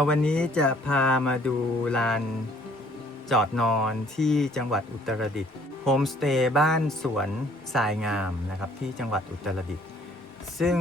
อ่าวันนี้จะพามาดูลานจอดนอนที่จังหวัดอุตรดิตถ์โฮมสเตย์บ้านสวนทรายงามนะครับที่จังหวัดอุตรดิตถ์ซึ่ง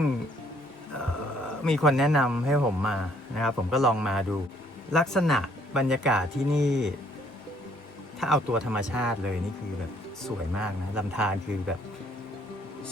มีคนแนะนำให้ผมมานะครับ ผมก็ลองมาดูลักษณะบรรยากาศที่นี่ ถ้าเอาตัวธรรมชาติเลยนี่คือแบบสวยมากนะลำธารคือแบบ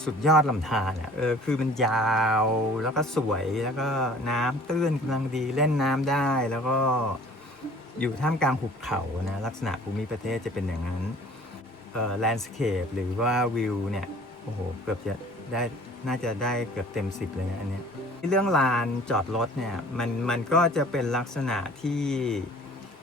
สุดยอดลำธารอะเออคือมันยาวแล้วก็สวยแล้วก็น้ำตื้นกำลังดีเล่นน้ำได้แล้วก็อยู่ท่ามกลางหุบเขานะลักษณะภูมิประเทศจะเป็นอย่างนั้นเอ่อแลนด์สเคปหรือว่าวิวเนี่ยโอ้โหเกือบจะได้น่าจะได้เกือบเต็มสิบเลยนะอันเนี้ยเรื่องลานจอดรถเนี่ยมันมันก็จะเป็นลักษณะที่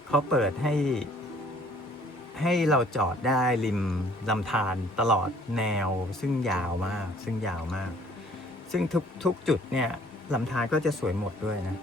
เขาเปิดให้ ให้เราจอดได้ริมลำธารตลอดแนวซึ่งยาวมาก ซึ่งยาวมาก ซึ่งทุกทุกจุดเนี่ยลำธารก็จะสวยหมดด้วยนะ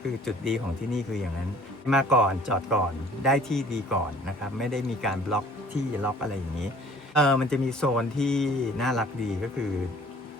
คือจุดดีของที่นี่คืออย่างนั้น มาก่อนจอดก่อนได้ที่ดีก่อนนะครับ ไม่ได้มีการบล็อกที่ล็อกอะไรอย่างนี้เออมันจะมีโซนที่น่ารักดีก็คือ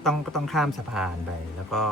ต้องก็ต้องข้ามสะพานไป แล้วก็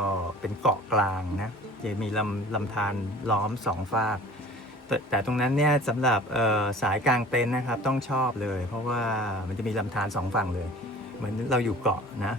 เป็นเกาะกลางนะจะมีลำลำธารล้อมสองฝาก แต่แต่ตรงนั้นเนี่ยสำหรับสายกลางเต็นท์นะครับต้องชอบเลย เพราะว่ามันจะมีลำธารสองฝั่งเลย เหมือนเราอยู่เกาะนะ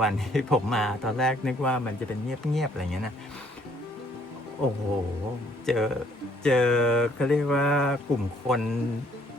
วันที่ผมมาตอนแรกนึกว่ามันจะเป็นเงียบๆอะไรเงี้ยนะโอ้โหเจอเจอเขาเรียกว่ากลุ่มคน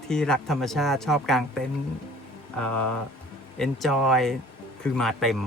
ที่รักธรรมชาติชอบกลางเต็นท์เอ่อ enjoy คือมาเต็ม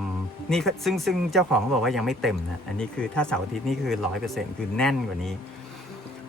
นี่ซึ่งซึ่งเจ้าของบอกว่ายังไม่เต็มนะ อันนี้คือถ้าเสาร์อาทิตย์นี่คือร้อยเปอร์เซ็นต์คือแน่นกว่านี้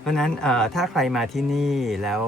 เพราะฉะนั้นถ้าใครมาที่นี่แล้ว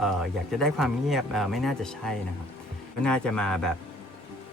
อออยากจะได้ความเงียบไม่น่าจะใช่นะครับก็น่าจะมาแบบ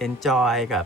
enjoy กับ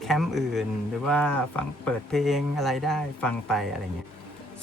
แคมป์อื่น หรือว่าฟังเปิดเพลงอะไรได้ฟังไปอะไรเงี้ย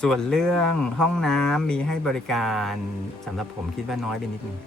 ส่วนเรื่องห้องน้ำมีให้บริการสำหรับผมคิดว่าน้อยไปนิดนึง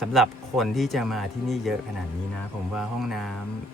สำหรับคนที่จะมาที่นี่เยอะขนาดนี้นะ ผมว่าห้องน้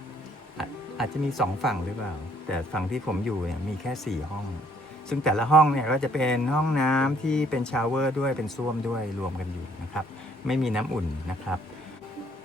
ำออาจจะมีสองฝั่งหรือเปล่า แต่ฝั่งที่ผมอยู่เนี่ยมีแค่สี่ห้อง ซึ่งแต่ละห้องเนี่ยก็จะเป็นห้องน้ำที่เป็นชาวเวอร์ด้วยเป็นส้วมด้วยรวมกันอยู่นะครับ ไม่มีน้ำอุ่นนะครับ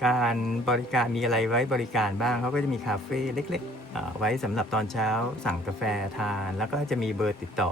การบริการมีอะไรไว้บริการบ้างเขาก็จะมีคาเฟ่เล็กๆ ไว้สำหรับตอนเช้าสั่งกาแฟทาน แล้วก็จะมีเบอร์ติดต่อ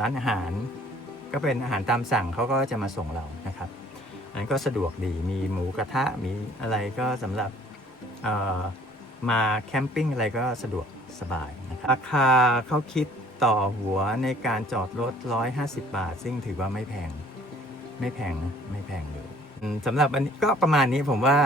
ร้านอาหาร ก็เป็นอาหารตามสั่งเขาก็จะมาส่งเรานะครับ อันนนก็สะดวกดีมีหมูกระทะมีอะไรก็สำหรับมาแคมปิ้งอะไรก็สะดวกสบายนะครับราคาเขาคิด ต่อหัวในการจอดรถ 150 บาท ซึ่งถือว่าไม่แพง ไม่แพงนะไม่แพงเลยสำหรับอันนี้ก็ประมาณนี้ผมว่า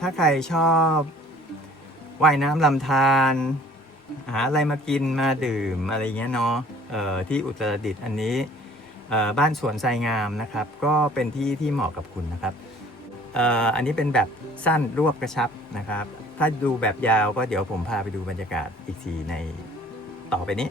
ถ้าใครชอบว่ายน้ำลำธารหาอะไรมากินมาดื่มอะไรเงี้ยเนาะที่อุตรดิตถ์อันนี้บ้านสวนไซงามนะครับ ก็เป็นที่ที่เหมาะกับคุณนะครับอันนี้เป็นแบบสั้นรวบกระชับนะครับ ถ้าดูแบบยาวก็เดี๋ยวผมพาไปดูบรรยากาศอีกทีในต่อไปนี้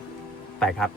ไปครับ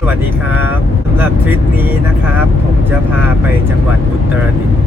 สวัสดีครับสำหรับทริปนี้นะครับ ผมจะพาไปจังหวัดอุตรดิตถ์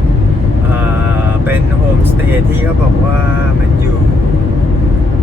เป็นโฮมสเตย์ที่เขาบอกว่ามันอยู่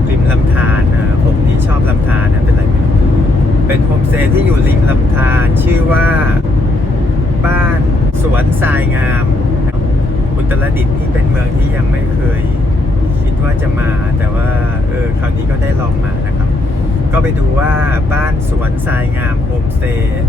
ริมลำธารนะผมนี่ชอบลำธารนะเป็นไรไม่รู้เป็นโฮมสเตย์ที่อยู่ริมลำธารชื่อว่าบ้านสวนทรายงาม อุตรดิตถ์นี่เป็นเมืองที่ยังไม่เคย คิดว่าจะมา แต่ว่าเออคราวนี้ก็ได้ลองมานะครับ ก็ไปดูว่าบ้านสวนทรายงามโฮมสเตย์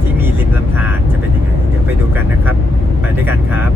ที่มีริมลำธารจะเป็นยังไง เดี๋ยวไปดูกันนะครับ ไปด้วยกันครับ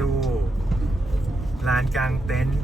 ดูลานกลางเต็นท์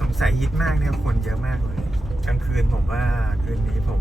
สงสัยฮิตมากเนี่ยคนเยอะมากเลย กลางคืนผมว่าคืนนี้ผม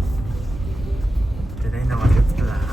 จะได้นอนหรือเปล่า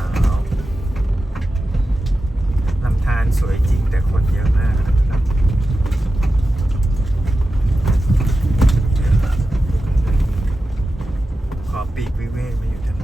ลำธารสวยจริงแต่คนเยอะมากครับขอปีกวิเวกมาอยู่ทาง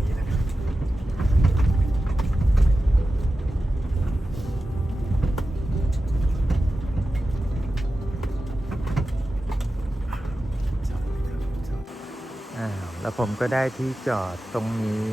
แล้วผมก็ได้ที่จอดตรงนี้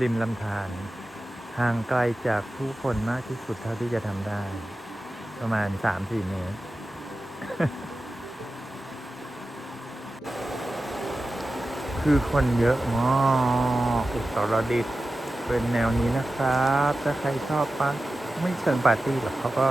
ริมลำธารห่างไกลจากผู้คนมากที่สุดเท่าที่จะทำได้ ประมาณ3-4เมตร คือคนเยอะมากอุตรดิตเป็นแนวนี้นะครับ ถ้าใครชอบปะไม่เชิงปาร์ตี้หรอกเขาก็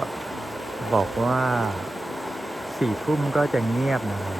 บอกว่าสี่ทุ่มก็จะเงียบนะครับ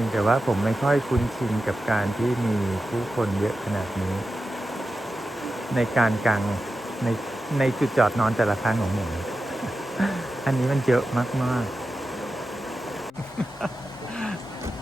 พียงแต่ว่าผมไม่ค่อยคุ้นชินกับการที่มีผู้คนเยอะขนาดนี้ ในการกางในในจุดจอดนอนแต่ละครั้งของผมอันนี้มันเยอะมาก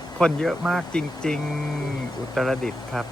ๆ คนเยอะมากจริง ๆ อุตรดิตถ์ครับ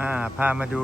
อ่าพามาดู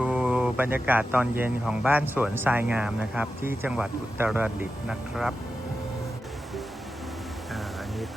บรรยากาศตอนเย็นของบ้านสวนทรายงามนะครับ ที่จังหวัดอุตรดิตถ์นะครับ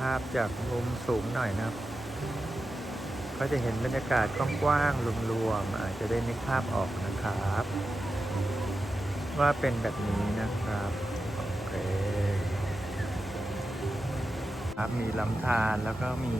ภาพจากมุมสูงหน่อยนะครับ ก็จะเห็นบรรยากาศกว้างๆรวมๆอาจจะได้นึกภาพออกนะครับ ว่าเป็นแบบนี้นะครับ โอเคครับมีลำธารแล้วก็มี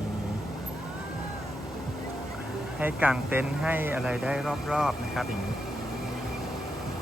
ให้กางเต็นท์ให้อะไรได้รอบๆนะครับอย่างนี้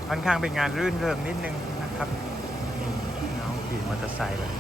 ค่อนข้างเป็นงานรื่นเริงนิดนึงนะครับนี่น้องขี่มอเตอร์ไซค์แบบ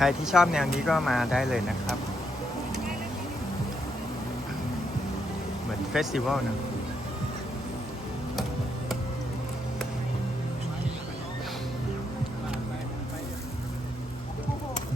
ใครที่ชอบแนวนี้ก็มาได้เลยนะครับ เหมือนเฟสติวัลนะ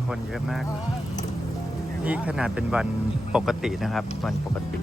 คนเยอะมากนี่ขนาดเป็นวันปกตินะครับ วันปกติ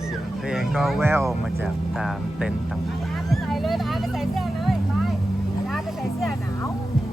เสียงเพลงก็แว่วมาจากตามเต็นท์ต่าง สื้อหนาว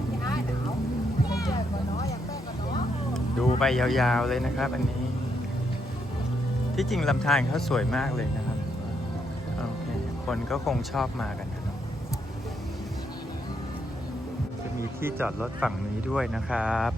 ไม่อายหนาวใส่เสื้อก่อนเนาะอยากแป้งก่อนเนาะดูไปยาวๆเลยนะครับอันนี้ ที่จริงลำธารเขาสวยมากเลยนะครับโอเคคนก็คงชอบมากันนะครับ จะมีที่จอดรถฝั่งนี้ด้วยนะครับ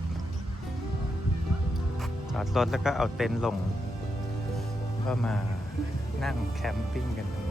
จอดรถแล้วก็เอาเต็นท์ลง ก็มานั่งแคมปิ้งกันตรง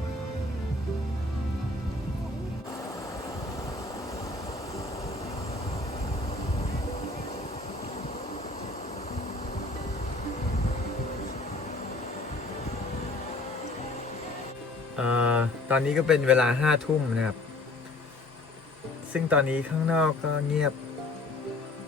ตอนนี้ก็เป็นเวลาห้าทุ่มนะครับ ซึ่งตอนนี้ข้างนอกก็เงียบ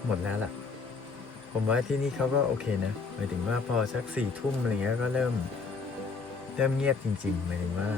หมดแล้วล่ะ ผมว่าที่นี่เขาก็โอเคนะหมายถึงว่าพอสักสี่ทุ่มอะไรเงี้ยก็เริ่ม เริ่มเงียบจริงๆหมายถึงว่า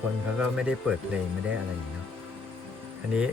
คนเขาก็ไม่ได้เปิดเพลงไม่ได้อะไรอย่างเงี้ยเนาะอันนี้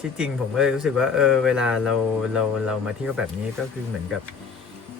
ที่จริงผมก็เลยรู้สึกว่า เออ เวลาเราเราเรามาเที่ยวแบบนี้ก็คือเหมือนกับ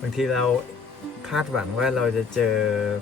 บางทีเราคาดหวังว่าเราจะเจอ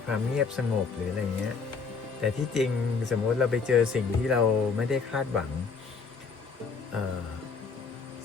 ความเงียบสงบหรืออะไรเงี้ย แต่ที่จริงสมมติเราไปเจอสิ่งที่เราไม่ได้คาดหวังเอ่อ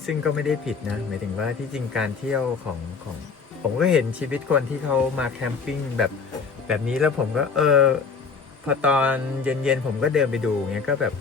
ซึ่งก็ไม่ได้ผิดนะ หมายถึงว่าที่จริงการเที่ยวของของผมก็เห็นชีวิตคนที่เขามาแคมปิ้งแบบแบบนี้แล้วผมก็เออพอตอนเย็นๆผมก็เดินไปดูเงี้ยก็แบบ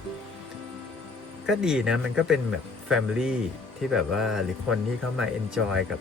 ก็ดีนะ มันก็เป็นแบบแฟมิลี่ที่แบบว่าหรือคนที่เขามาเอนจอยกับ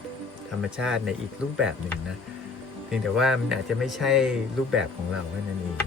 ธรรมชาติในอีกรูปแบบหนึ่งนะเพียงแต่ว่ามันอาจจะไม่ใช่รูปแบบของเราแค่นั้นเอง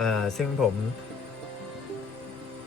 อ่อซึ่งผม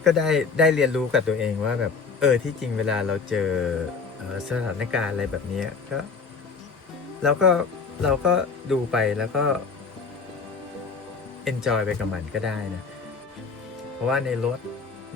ก็ได้ได้เรียนรู้กับตัวเองว่าแบบเออที่จริงเวลาเราเจออสถานการณ์อะไรแบบนี้ก็เราก็เราก็ดูไปแล้วก็ enjoy ไปกับมันก็ได้นะ เพราะว่าในรถ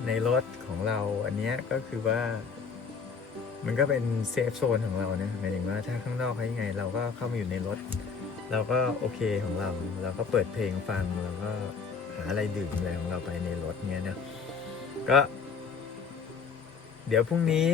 ในรถของเราอันเนี้ยก็คือว่า มันก็เป็นเซฟโซนของเรานะหมายถึงว่าถ้าข้างนอกเขายังไง เราก็เข้ามาอยู่ในรถ เราก็โอเคของเรา เราก็เปิดเพลงฟังเราก็ หาอะไรดื่มอะไรของเราไปในรถเนี้ยนะก็ เดี๋ยวพรุ่งนี้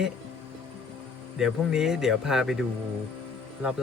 เดี๋ยวพรุ่งนี้ เดี๋ยวพาไปดู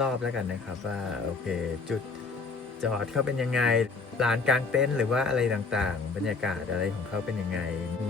รอบๆแล้วกันนะครับ ว่าโอเค จุดจอดเขาเป็นยังไงร้านกลางเต็นท์หรือว่าอะไรต่างๆ บรรยากาศอะไรของเขาเป็นยังไง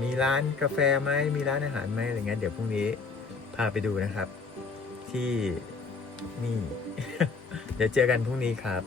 มีร้านกาแฟไหมมีร้านอาหารไหมอะไรเงี้ยเดี๋ยวพรุ่งนี้พาไปดูนะครับ ที่นี่ เดี๋ยวเจอกันพรุ่งนี้ครับ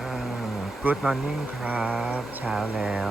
อ่า Good morning ครับ เช้าแล้ว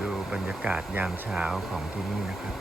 ดูบรรยากาศยามเช้าของที่นี่นะครับ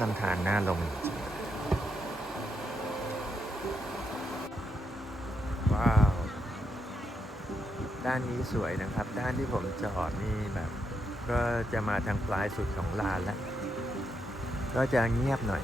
ลำธารหน้าลงว้าว ด้านนี้สวยนะครับ ด้านที่ผมจอดนี่แบบ ก็จะมาทางปลายสุดของลานแล้ว ก็จะเงียบหน่อย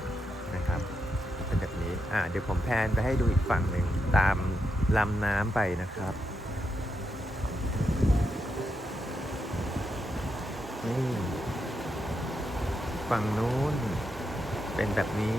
นะครับเป็นแบบนี้อ่าเดี๋ยวผมแพนไปให้ดูอีกฝั่งหนึ่งตามลำน้ำไปนะครับนี่ฝั่งนู้นเป็นแบบนี้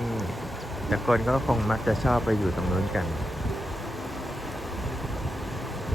แต่คนก็คงมักจะชอบไปอยู่ตรงนู้นกัน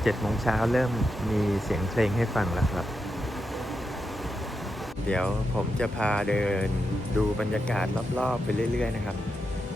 เจ็ดโมงเช้าเริ่มมีเสียงเพลงให้ฟังแล้วครับ เดี๋ยวผมจะพาเดิน ดูบรรยากาศรอบๆไปเรื่อย ๆ นะครับ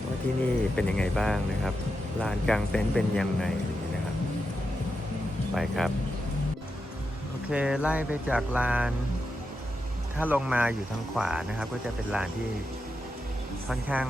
ว่าที่นี่เป็นยังไงบ้างนะครับลานกลางเต็นท์เป็นยังไงอะไรอย่างนี้นะครับ ไปครับ โอเคไล่ไปจากลาน ถ้าลงมาอยู่ทางขวานะครับ ก็จะเป็นลานที่ค่อนข้าง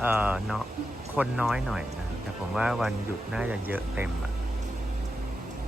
เอ่อเนาะคนน้อยหน่อยนะแต่ผมว่าวันหยุดน่าจะเยอะเต็มอะ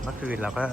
เมื่อคืนเราก็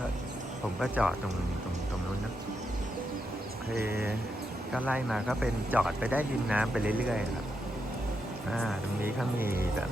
ผมก็จอดตรงตรงตรงนู้นนะโอเค ก็ไล่มาก็เป็นจอดไปได้ริมน้ำไปเรื่อยๆครับ อ่า ตรงนี้เขามีแบบ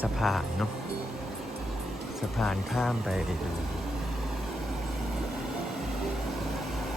สะพานเนาะสะพานข้ามไปดู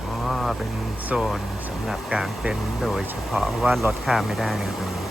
อ๋อเป็นโซนสำหรับกางเต็นท์โดยเฉพาะเพราะว่ารถข้ามไม่ได้นะครับตรงนี้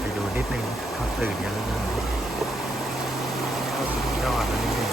ไปดูนิดนึงเขาตื่นกันแล้วนะยอดมันนิดนึง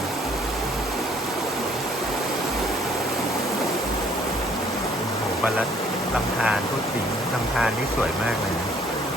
โอ้โห บรรลัดลำธารพูดจริงลำธารนี่สวยมากเลยนะ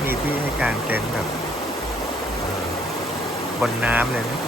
มีที่ให้กางเต็นท์แบบบนน้ำเลยนะ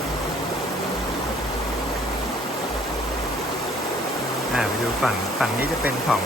อ่าไปดูฝั่งฝั่งนี้จะเป็นของ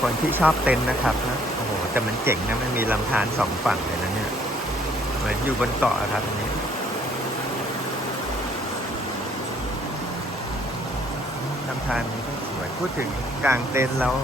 คนที่ชอบเต็นท์นะครับนะโอ้โหแต่มันเจ๋งนะมันมีลำธารสองฝั่งเลยนะเนี่ยเหมือนอยู่บนเกาะครับอันนี้ลำธารนี้ พูดถึงกลางเต็นท์แล้ว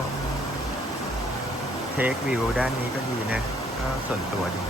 เทควิวด้านนี้ก็ดีนะ ก็ส่วนตัวดี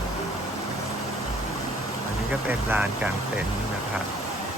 อันนี้ก็เป็นลานกลางเต็นท์นะครับ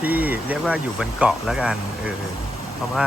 ที่เรียกว่าอยู่บนเกาะแล้วกันเออเพราะว่า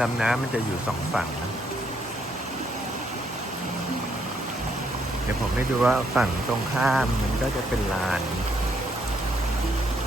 ลำน้ำมันจะอยู่สองฝั่งนะเดี๋ยวผมให้ดูว่าฝั่งตรงข้ามมันก็จะเป็นลาน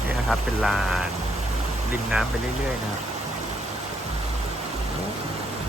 นี่ยครับเป็นลานริมน้ำไปเรื่อยๆนะครับ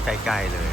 ไกลๆเลย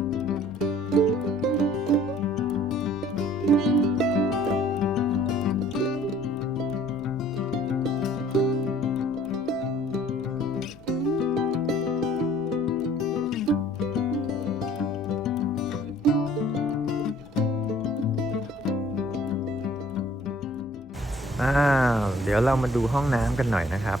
อ้าวเดี๋ยวเรามาดูห้องน้ำกันหน่อยนะครับ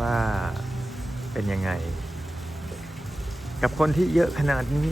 ว่าเป็นยังไง กับคนที่เยอะขนาดนี้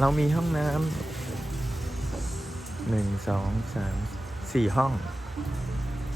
เรามีห้องน้ำหนึ่งสองสามสี่ห้อง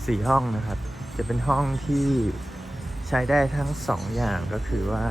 สี่ห้องนะครับ จะเป็นห้องที่ใช้ได้ทั้งสองอย่างก็คือว่า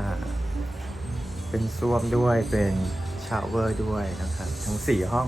เป็นส้วมด้วยเป็นชาวเวอร์ด้วยนะครับ ทั้งสี่ห้อง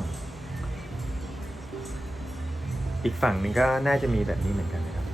อีกฝั่งหนึงก็น่าจะมีแบบนี้เหมือนกันนะครับ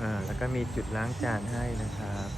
อ่าแล้วก็มีจุดล้างจานให้นะครับ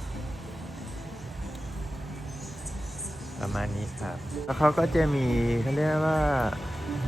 ประมาณนี้ครับ แล้วเขาก็จะมีเขาเรียกว่า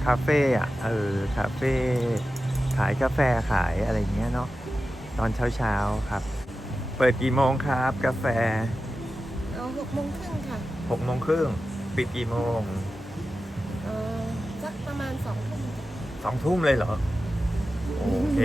คาเฟ่อะเออคาเฟ่ขายกาแฟขายอะไรอย่างเงี้ยเนาะตอนเช้าๆครับ เปิดกี่โมงครับ กาแฟเอาหกโมงครึ่งค่ะหกโมงครึ่งปิดกี่โมงเออสัก ประมาณสองทุ่มสองทุ่มเลยเหรอ โอเค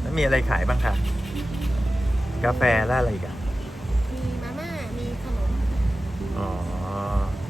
แล้วมีอะไรขายบ้างคะกาแฟและอะไรอีกันมีมาม่า มีขนมอ๋อ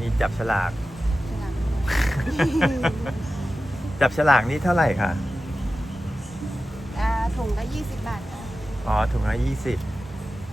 มีจับฉลาก สลับจับฉลากนี้เท่าไหร่คะอ่าถุงละยี่สิบบาทค่ะอ๋อถุงละยี่สิบ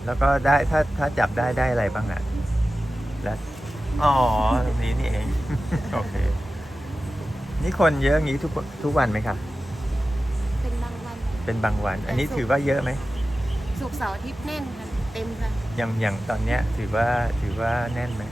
แล้วก็ได้ถ้าถ้าจับได้ได้อะไรบ้างอะและอ๋อตรงนี้นี่เอง โอเค นี่คนเยอะอย่างนี้ทุกทุกวันไหมคะเป็นบางวันเป็นบางวัน อันนี้ถือว่าเยอะไหมศุกร์เสาร์อาทิตย์แน่นค่ะเต็มค่ะอย่างอย่างตอนเนี้ยถือว่าถือว่าแน่นไหม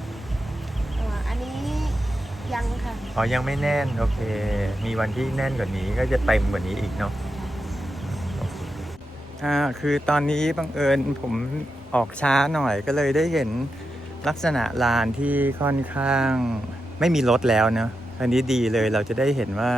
เอ่ออันนี้ยังค่ะ อ๋อยังไม่แน่นโอเค มีวันที่แน่นกว่านี้ก็จะเต็มกว่านี้อีกเนาะอ่าคือตอนนี้บังเอิญผมออกช้าหน่อยก็เลยได้เห็นลักษณะลานที่ค่อนข้างไม่มีรถแล้วเนาะ อันนี้ดีเลยเราจะได้เห็นว่า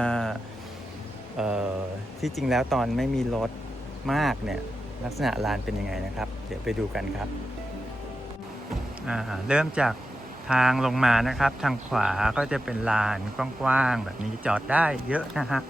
ที่จริงแล้วตอนไม่มีรถมากเนี่ยลักษณะลานเป็นยังไงนะครับ เดี๋ยวไปดูกันครับเริ่มจากทางลงมานะครับ ทางขวาก็จะเป็นลานกว้างๆแบบนี้จอดได้เยอะนะฮะ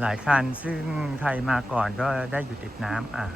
หลายคันซึ่งใครมาก่อนก็ได้อยู่ติดน้ำอ่า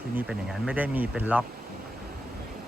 ที่นี่เป็นอย่างนั้นไม่ได้มีเป็นล็อก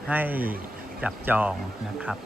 ให้จับจองนะครับ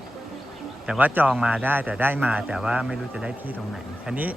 แต่ว่าจองมาได้แต่ได้มาแต่ว่าไม่รู้จะได้ที่ตรงไหน คันนี้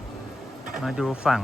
มาดูฝั่ง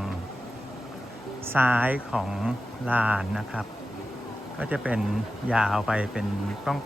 ซ้ายของลานนะครับ ก็จะเป็นยาวไปเป็น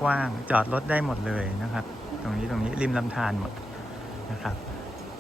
กว้างๆจอดรถได้หมดเลยนะครับ ตรงนี้ตรงนี้ริมลำธารหมดนะครับ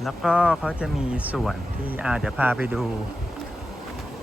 แล้วก็เขาจะมีส่วนที่อาเดี๋ยวพาไปดู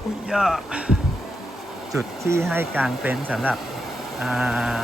อุ้ยยะจุดที่ให้กางเต็นท์สำหรับา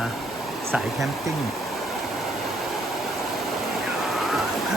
สายแคมปิ้ง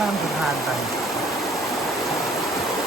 ข้ามสะพานไป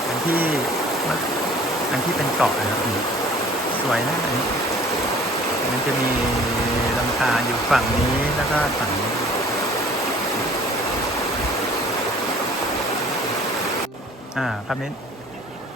อันที่อันที่เป็นเกาะนะครับนี่สวยนะอันนี้มันจะมีลำธารอยู่ฝั่งนี้แล้วก็ฝั่งนี้อ่าครับนี้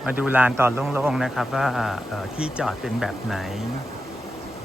มาดูลานตอนโล่งๆนะครับ ว่าเออที่จอดเป็นแบบไหน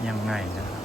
ยังไงนะครับ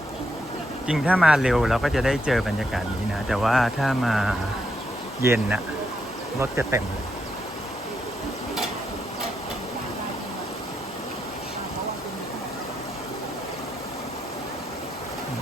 จริงถ้ามาเร็วเราก็จะได้เจอบรรยากาศนี้นะ แต่ว่าถ้ามาเย็นนะ รถจะเต็มเลยอื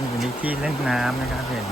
มวันนี้ที่เล่นน้ำนะครับ เห็น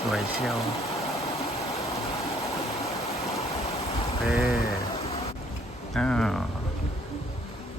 สวยเชียวเอออา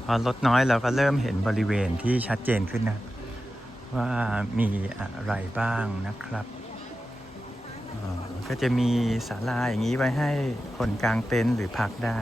พอลดน้อยเราก็เริ่มเห็นบริเวณที่ชัดเจนขึ้นนะ ว่ามีอะไรบ้างนะครับ ก็จะมีศาลาอย่างนี้ไว้ให้คนกลางเต็นท์หรือพักได้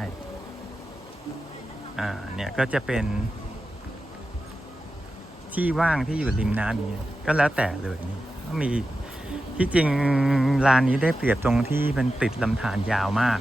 อ่า เนี่ยก็จะเป็น ที่ว่างที่อยู่ริมน้ำอย่างนี้ย ก็แล้วแต่เลยนี่ก็มีที่จริงลานนี้ได้เปรียบตรงที่มันติดลำธารยาวมาก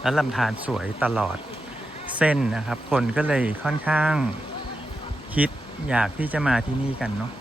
แล้วลำธารสวยตลอดเส้นนะครับ คนก็เลยค่อนข้างคิดอยากที่จะมาที่นี่กันเนาะ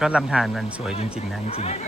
ก็ลำธารมันสวยจริง ๆ นะจริงๆนี่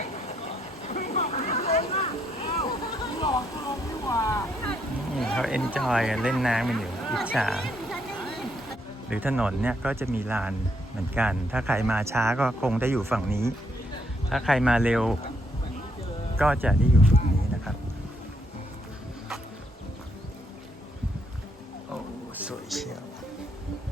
เขาเอนจอยกันเล่นน้ำกันอยู่อิจฉาหรือถนนเนี่ยก็จะมีลานเหมือนกัน ถ้าใครมาช้าก็คงได้อยู่ฝั่งนี้ ถ้าใครมาเร็วก็จะได้อยู่ฝั่ง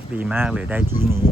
คดีมากเลยได้ที่นี้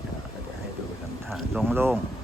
เดี๋ยวให้ดูลำธารโล่งๆ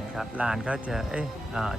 นะครับลานก็จะเอ้ยอ่า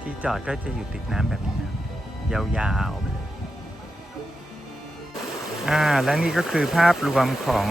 ที่จอดก็จะอยู่ติดน้ำแบบนี้นะยาวๆไปเลยอ่าและนี่ก็คือภาพรวมของ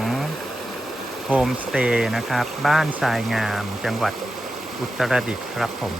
โฮมสเตย์นะครับ บ้านทรายงาม จังหวัดอุตรดิตถ์ครับผม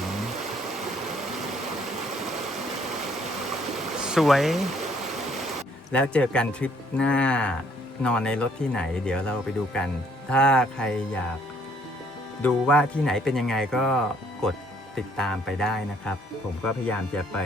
สวย แล้วเจอกันทริปหน้านอนในรถที่ไหน เดี๋ยวเราไปดูกัน ถ้าใครอยากดูว่าที่ไหนเป็นยังไงก็กดติดตามไปได้นะครับ ผมก็พยายามจะไป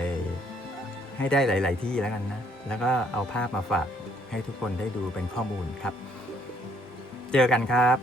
ให้ได้หลาย ๆ ที่แล้วกันนะ แล้วก็เอาภาพมาฝากให้ทุกคนได้ดูเป็นข้อมูลครับ เจอกันครับ